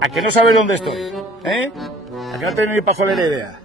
¿A que no sabes dónde estoy? ¿Eh? ¿A que no tenéis ni para la idea?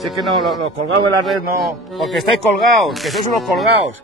Si es que no, los, colgados de la red no... Porque estáis colgados, que sois unos colgados.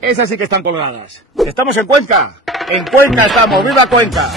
Esas sí que están colgadas. ¿Estamos en Cuenca? En Cuenca estamos, ¡viva Cuenca!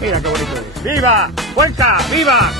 Mira qué bonito es. ¡Viva! ¡Cuenca! ¡Viva!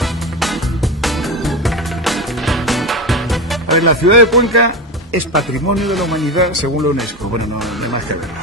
A ver, la ciudad de Cuenca es patrimonio de la humanidad según la UNESCO. Bueno, no hay más que verlo.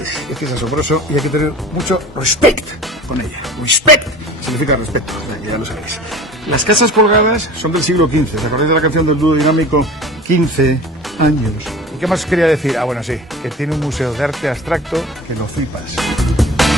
Es, es, es asombroso y hay que tener mucho respeto con ella. Respect significa respeto, ya lo sabéis. Las casas colgadas son del siglo XV. ¿Se acordáis de la canción del dúo dinámico 15 años? ¿Y qué más quería decir? Ah, bueno, sí, que tiene un museo de arte abstracto que no flipas.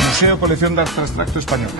Museo Colección de Arte Abstracto Española.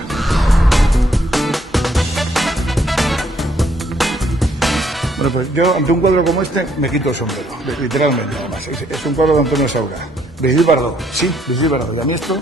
Bueno, pues yo ante un cuadro como este me quito el sombrero, literalmente además. Es, un cuadro de Antonio Saura. Brigitte Bardot, sí, Brigitte Bardot. Y a mí esto,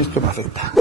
esto me afecta.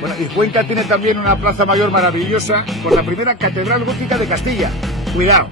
Bueno, y Cuenca tiene también una plaza mayor maravillosa con la primera catedral gótica de Castilla. Cuidado.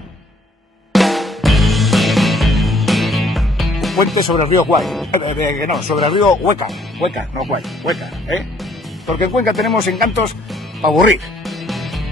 Un puente sobre el río Guay. Eh, no, sobre el río Hueca. Hueca, no Guay. Hueca, ¿eh? Porque en Cuenca tenemos encantos para aburrir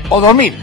o dormir.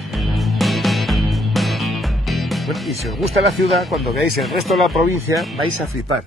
y si os gusta la ciudad, cuando veáis el resto de la provincia, vais a flipar.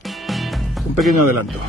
Un pequeño adelanto.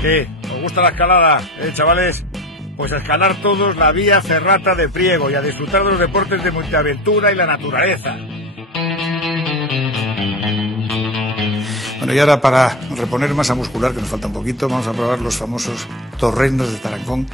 ¿Qué? ¿Os gusta la escalada, eh, chavales? Pues a escalar todos la vía ferrata de Priego y a disfrutar de los deportes de multiaventura y la naturaleza. Bueno, y ahora para reponer masa muscular, que nos falta un poquito, vamos a probar los famosos torrenos de Tarancón,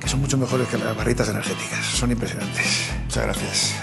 que son mucho mejores que las barritas energéticas. Son impresionantes. Muchas gracias.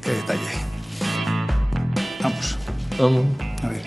Qué detalle. Vamos. Vamos. A ver.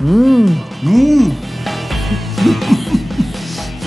Mmm. Mmm.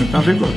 Están ricos.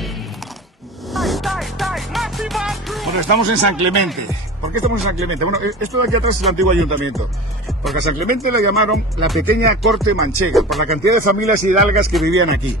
Bueno, estamos en San Clemente. ¿Por qué estamos en San Clemente? Bueno, esto de aquí atrás es el antiguo ayuntamiento. Porque a San Clemente le llamaron la pequeña corte manchega, por la cantidad de familias hidalgas que vivían aquí.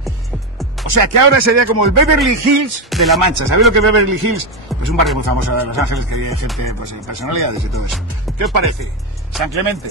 O sea que ahora sería como el Beverly Hills de La Mancha. ¿Sabéis lo que es Beverly Hills? Pues un barrio muy famoso de Los Ángeles que vive gente, pues, personalidades y todo eso. ¿Qué os parece? San Clemente.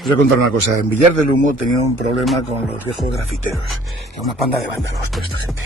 Os voy a contar una cosa. En Villar del Humo tenía un problema con los viejos grafiteros. Era una panda de vándalos toda esta gente.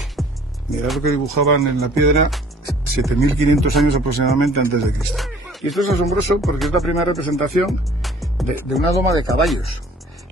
Mirad lo que dibujaban en la piedra 7.500 años aproximadamente antes de Cristo. Y esto es asombroso porque es la primera representación de, una doma de caballos.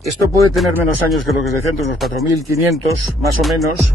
Esto puede tener menos años que lo que se decía entre unos 4.500, más o menos.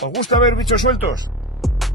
¿Os gusta ver bichos sueltos?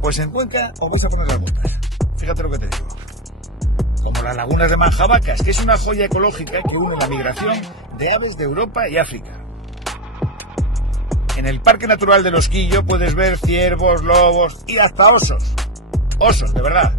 Pues en Cuenca os vais a poner las botas. Fíjate lo que te digo. Como las lagunas de Manjabacas, que es una joya ecológica que une la migración de aves de Europa y África. En el Parque Natural de Los Quillo puedes ver ciervos, lobos y hasta osos. Osos, de verdad.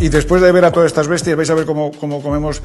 Y después de ver a todas estas bestias, vais a ver cómo, comemos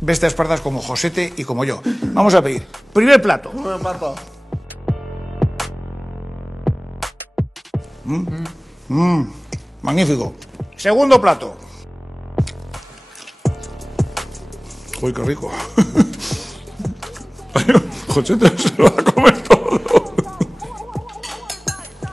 bestias pardas como Josete y como yo. Vamos a pedir. Primer plato. Primer plato. Mmm. Mmm. Magnífico. Segundo plato. Uy, qué rico. José se lo va a comer todo.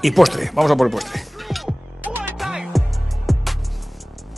Y postre, vamos a por el postre.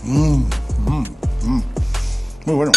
Mm, mm, mm. Muy bueno.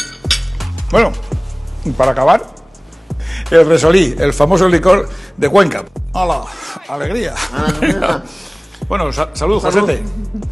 Bueno, para acabar, el resolí, el famoso licor de Cuenca. ¡Hala! ¡Alegría! Bueno, salud, Josete.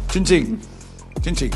Chin chin. Chin chin.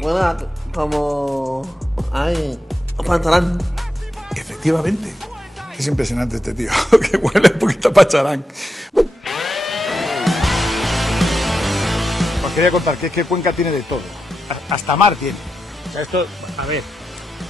Bueno, como. Ay, pancharán. Efectivamente. Es impresionante este tío, que huele un poquito a pacharán. Quería contar que es que Cuenca tiene de todo. Hasta mar tiene. O sea, esto, a ver,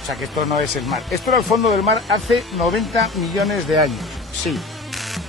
o sea que esto no es el mar. Esto era el fondo del mar hace 90 millones de años. Sí,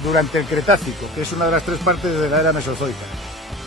durante el Cretácico, que es una de las tres partes de la era mesozoica.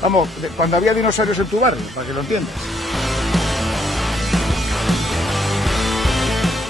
Vamos, cuando había dinosaurios en tu barrio, para que lo entiendas.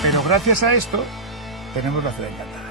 Pero gracias a esto tenemos la ciudad encantada.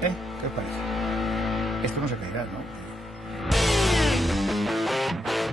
¿Eh? ¿Qué os parece? Esto no se caerá, ¿no?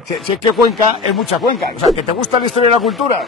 Si, es que Cuenca es mucha Cuenca, o sea, que te gusta la historia y la cultura.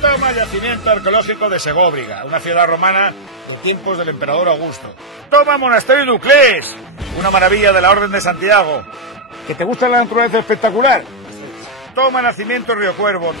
Toma yacimiento arqueológico de Segóbriga, una ciudad romana de tiempos del emperador Augusto. Toma Monasterio Duclés, una maravilla de la Orden de Santiago. ¿Que te gusta la naturaleza espectacular? Toma Nacimiento Río Cuervo,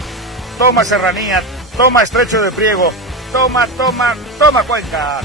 toma Serranía, toma Estrecho de Priego, toma, toma, toma Cuenca.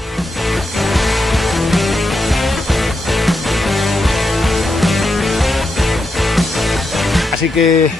Así que,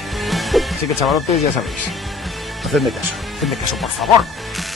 así que chavalotes, ya sabéis, hacedme caso, hacedme caso, por favor,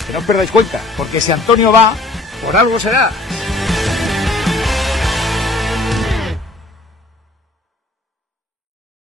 que no os perdáis cuenta, porque si Antonio va, por algo será.